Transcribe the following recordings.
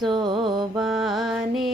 శోభానే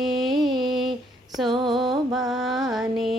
శోభానే.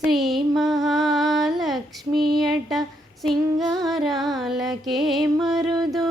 శ్రీ మహాలక్ష్మి అట సింగారాలకే మరుదు.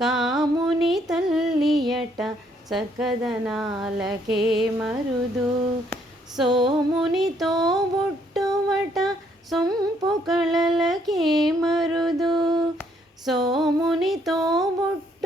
కాముని తల్లియట సకదనాలకే మరుదు. సోమునితో బుట్టువట సొంపు కళలకే మరుదు. సోమునితో బుట్టు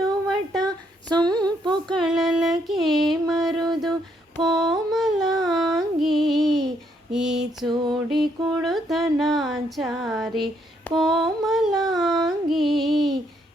సొంపు కళలకే మరుదు కోమలాంగి ఈ చూడి కుడుతనాచారి కోమలాంగి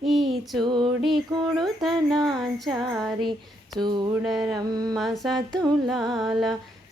ఈ చూడి కుడుతనాచారి చూడరమ్మ సతులాల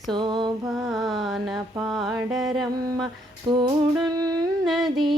శోభాన పాడరమ్మ కూడున్నది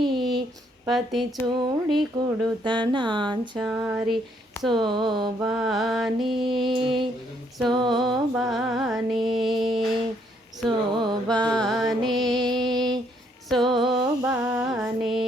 పతి చూడి కుడుతనాచారి శోభాని శోభాని శోభాని శోభాని.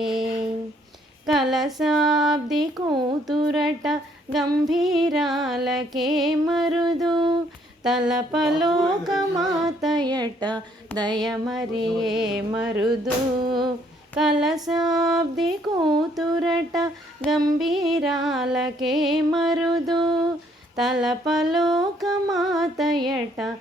కలశాబ్ది కూతురట గంభీరాలకే మరుదు. తలపలోకమాతయట దయమరియే మరుదు. కలశాబ్ది కూతురట గంభీరాలకే మరుదు. తలపలోకమాతయట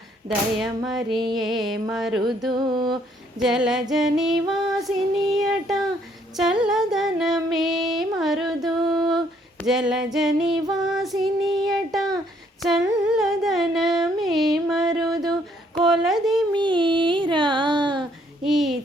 దయమరియే మరుదు. జలజ నివాసినియట చల్లదనమే మరుదు. జలజ నివాసినియట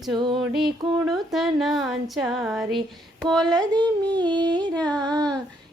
చూడి కుడుతనాంచారి కొలది మీరా.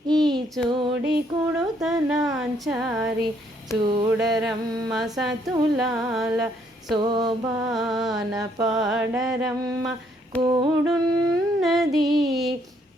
ఈ చూడి కుడుతనాంచారి చూడరమ్మ సతులాల శోభాన పాడరమ్మ కూడున్నది.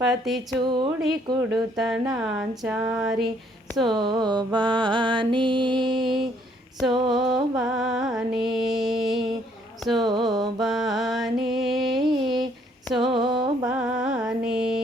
పతి చూడి కుడుతనాంచారి శోభాని శోభాని శోభా శోభానే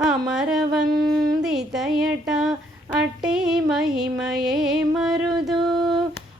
అమరవందితయట అట్టి మహిమయే మరుదు.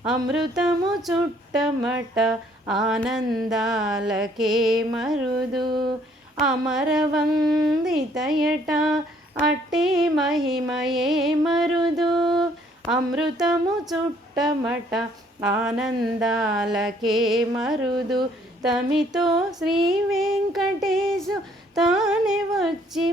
అమృతము చుట్టమట ఆనందాలకే మరుదు. అమరవందితయట అట్టి మహిమయే మరుదు. అమృతము చుట్టమట ఆనందాలకే మరుదు. తమితో శ్రీ వెంకటేశు తానే వచ్చి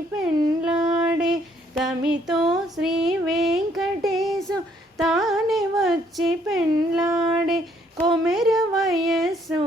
పెండ్లాడే. తమితో శ్రీ వెంకటేశు తానే వచ్చి పెండ్లాడే. కొమెర వయస్సు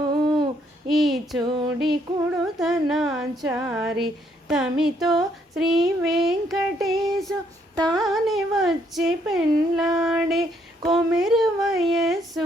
ఈ చూడి కుడుతనాచారి. తమితో శ్రీ వెంకటేశు తానే వచ్చి పెళ్ళాడే కొమెరు వయస్సు.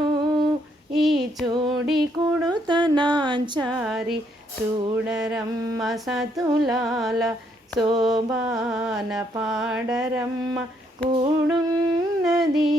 ఈ చూడి కుడుతనాచారి చూడరమ్మ సతులాల శోభాన పాడరమ్మ కూడున్నది.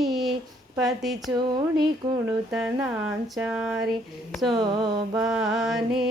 పతి చూడి కుడుతనాచారి శోభానే